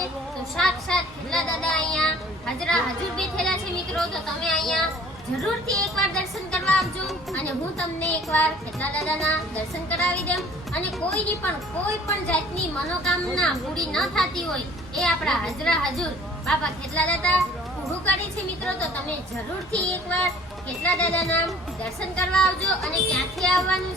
આવેલું સાત તો સાક્ષાત દાદા અહીંયા હાજરા હજુર બેઠેલા છે મિત્રો, તો તમે અહીંયા જરૂરથી એકવાર દર્શન કરવા આવજો અને હું તમને એકવાર ખેતલા દાદાના દર્શન કરાવી દઉં. અને કોઈની પણ, કોઈ પણ જાતની મનોકામના પૂરી ન થતી હોય એ આપણા હાજરા હજુર. બાપા ખેતલા દાદા પૂરું કરે છે મિત્રો, તો તમે જરૂરથી એકવાર ખેતલા દાદાના દર્શન કરવા આવજો અને ક્યાંથી આવવાનું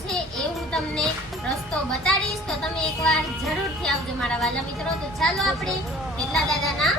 છે એ હું તમને રસ્તો બતાડીશ. તો તમે એકવાર જરૂરથી આવજો મારા વાલા મિત્રો. તો ચાલો આપણે કેટલા દાદાના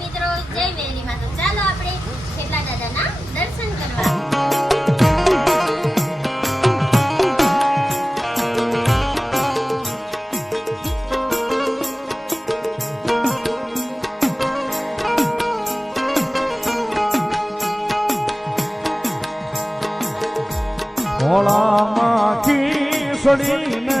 ભોળામાં ખીસડીને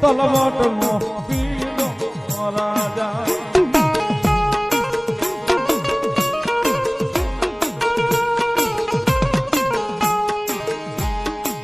તલવટનો પીલો રાજા.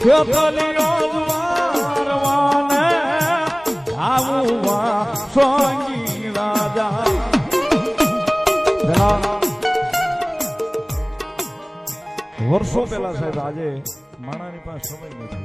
ખેતલીઓ વારવાને આવુવા સોંગી વર્ષો પહેલા સાહેબ આજે માણાની પાસે સમય નથી.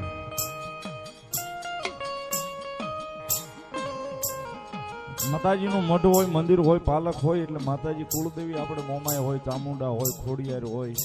માતાજીનું મઢ હોય મંદિર હોય પાલક હોય એટલે માતાજી કુળદેવી આપણે મોમાય હોય ચામુંડા હોય ખોડિયાર હોય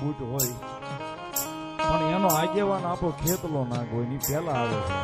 બુટ હોય. પણ એનો આગેવાન આપો ખેતલો નાગ હોયની પહેલા આવે છે.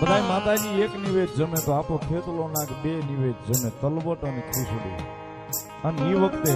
બધાય માતાજી એક નિવેદ જમે તો આપો ખેતલો નાગ બે નિવેદ જમે તલવટ અને ખીચડી. અને એ વખતે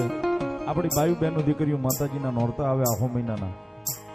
આપણી બાયુ બહેનો દીકરીઓ માતાજીના નોરતા આવે આહો મહિનાના.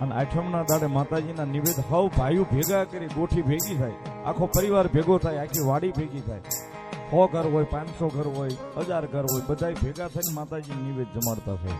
અને આઠમના દાડે માતાજીના નિવેદ હવ ભાઈઓ ભેગા કરી ગોઠી ભેગી થાય. આખો પરિવાર ભેગો થાય, આખી વાડી ભેગી થાય. સો ઘર હોય, પાંચસો ઘર હોય, હજાર ઘર હોય, બધાય ભેગા થઈને માતાજી નિવેદ જમાડતા થાય.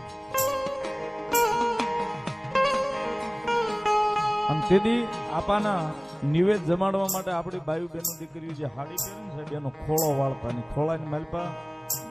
અને તેથી આપાના નિવેદ જમાડવા માટે આપણી બાયુ બહેનો દીકરીઓ જે હાડી પહેરી ને સાહેબ, એનો ખોળો વાળતા ની ખોળાની માલપા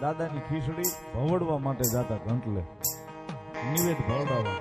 દાદાની ખીચડી ભવડવા માટે જાતા ઘંટલે. નિવેદ ભવડાવવા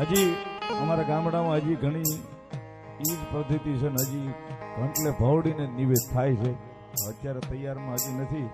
હજી અમારા ગામડામાં હજી ઘણી એ પદ્ધતિ છે ને હજી ઘંટલે ભવડીને નિવેદ થાય છે. અત્યારે તૈયારમાં હજી નથી.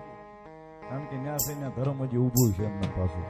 કારણ કે ન્યાસ ત્યાં ધર્મ હજી ઊભું છે એમના પાછું.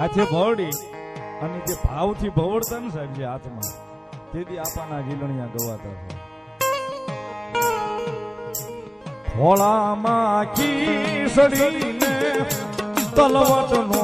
હાથે ભવડી અને જે ભાવથી ભવડતા ને સાહેબ જે હાથમાં તેથી આપાના જીલણિયા ગવાતા છે. ભોળામાં ખીસડીને તલવટનો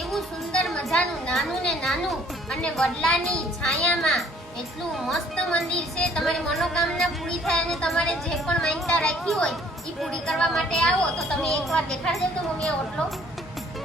એવું સુંદર મજાનું, નાનું ને નાનું અને વડલાની છાયામાં એટલું મસ્ત મંદિર છે. તમારી મનોકામના પૂરી થાય અને તમારે જે પણ માનતા રાખી હોય એ પૂરી કરવા માટે આવો. તો તમે એકવાર દેખાડજો તો મમ્મી ઓટલો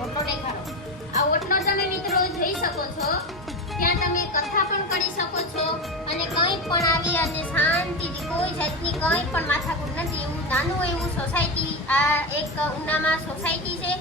ઓટલો દેખાડો. આ ઓટલો તમે મિત્રો જોઈ શકો છો. ત્યાં તમે કથા પણ કરી શકો છો અને કંઈ પણ આવી અને શાંતિથી કોઈ જાતની કંઈ પણ માથાકૂટ નથી. એવું નાનું એવું સોસાયટી, આ એક ઉનામાં સોસાયટી છે.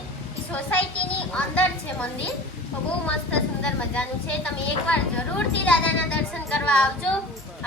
સોસાયટીની અંદર છે મંદિર. તો બહુ મસ્ત સુંદર મજાનું છે. તમે એકવાર જરૂરથી દાદાના દર્શન કરવા આવજો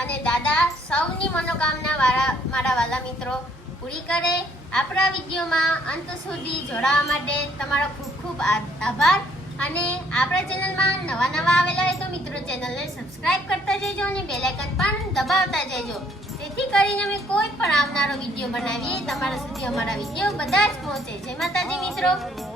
અને દાદા સૌની મનોકામના વાળા મારા વાલા મિત્રો પૂરી કરે. આપણા વિડીયોમાં અંત સુધી જોડાવા માટે તમારો ખૂબ ખૂબ આભાર. અને આપણા ચેનલમાં નવા નવા આવેલા હોય તો મિત્રો ચેનલને સબસ્ક્રાઇબ કરતા જજો અને બેલ આઇકન પણ દબાવતા જજો જેથી કરીને અમે કોઈ પણ આવનારો વીડિયો બનાવીએ, તમારા સુધી અમારા વીડિયો બધા જ પહોંચે. જય માતાજી મિત્રો.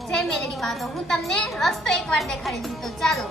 જય મેલડી માં. તો હું તમને રસ્તો એકવાર દેખાડી દઉં. તો ચાલો.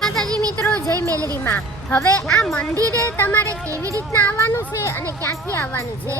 માતાજી મિત્રો, જય મેલરીમાં હવે આ મંદિરે તમારે કેવી રીતના આવવાનું છે અને ક્યાંથી આવવાનું છે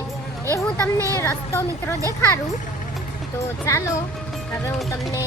એ હું તમને રસ્તો મિત્રો દેખાડું. તો ચાલો, હવે હું તમને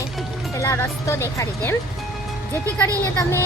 પેલા રસ્તો દેખાડી દેમ જેથી કરીને તમે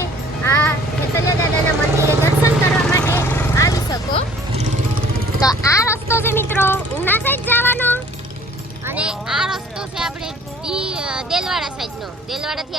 આ ખેતલિયા દાદાના મંદિરે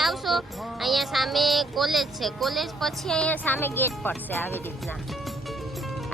આવશો, અહીંયા સામે કોલેજ છે. કોલેજ પછી અહીંયા સામે ગેટ પડશે આવી રીતના.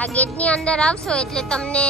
આ ગેટની અંદર આવશો એટલે તમને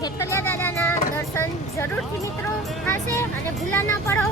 ખેતલિયા દાદાના દર્શન જરૂરથી મિત્રો થશે અને ભૂલા ન પડો.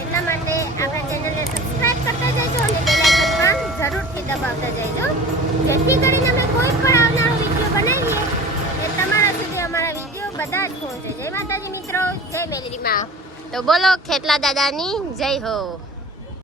એટલા માટે આપણા ચેનલને સબસ્ક્રાઇબ કરતા જજો અને બેલ જેથી કરીને અમે કોઈ પણ આવનારો વીડિયો બનાવીએ એ તમારા સુધી અમારા વીડિયો બધા જ પહોંચે. જય માતાજી મિત્રો, જય મેલરીમાં તો બોલો, ખેતલા દાદાની જય હો.